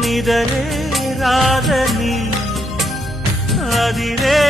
నిదరే రాదని అదిరే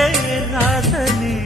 రాదని.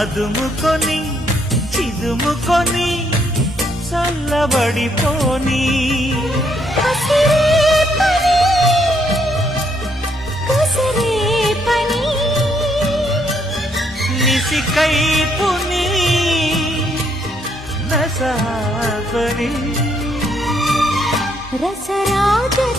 అదుముకొని చిదుముకొని చల్లబడిపోని. కసిరే పని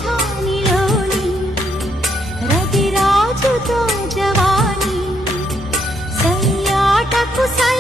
రసరాజధానిలోని రవిరాజుతో జవాని సయ్యాటకు సై